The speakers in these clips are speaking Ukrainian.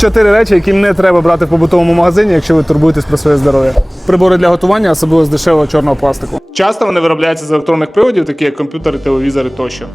Чотири речі, які не треба брати в побутовому магазині, якщо ви турбуєтесь про своє здоров'я. Прибори для готування, особливо з дешевого чорного пластику. Часто вони виробляються з електронних приводів, такі як комп'ютери, телевізори тощо.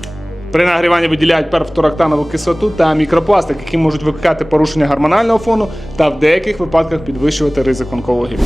При нагріванні виділяють перфторактанову кислоту та мікропластик, які можуть викликати порушення гормонального фону та в деяких випадках підвищувати ризик онкології.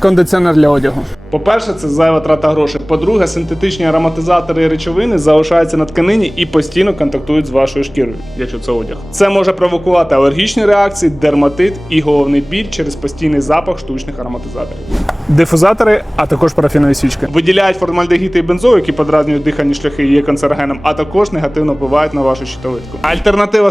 Кондиціонер для одягу. По-перше, це зайва трата грошей. По-друге, синтетичні ароматизатори і речовини залишаються на тканині і постійно контактують з вашою шкірою, якщо це одяг. Це може провокувати алергічні реакції, дерматит і головний біль через постійний запах штучних ароматизаторів. Дифузатори, а також парафінові свічки. Виділяють формальдегіди і бензол, які подразнюють дихальні шляхи і є канцерогеном, а також негативно впливають на вашу щитовидку. Альтернатива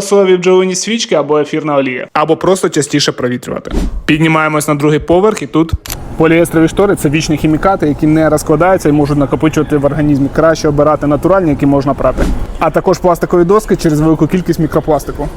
соєві бджолині свічки або ефірна олія, або просто частіше провітрювати. Піднімаємось на другий поверх і тут. Поліестрові штори це вічні хімікати, які не розкладаються і можуть накопичувати в організмі. Краще обирати натуральні, які можна прати. А також пластикові доски через велику кількість мікропластику.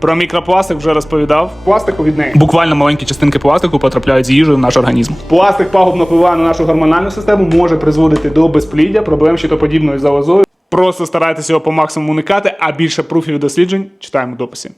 Про мікропластик вже розповідав. Пластику від неї. Буквально маленькі частинки пластику потрапляють з їжею в наш організм. Пластик пагубно впливає на нашу гормональну систему, може призводити до безпліддя, проблем щитоподібної залозою. Просто старайтеся його по максимуму уникати, а більше пруфів і досліджень читаємо дописі.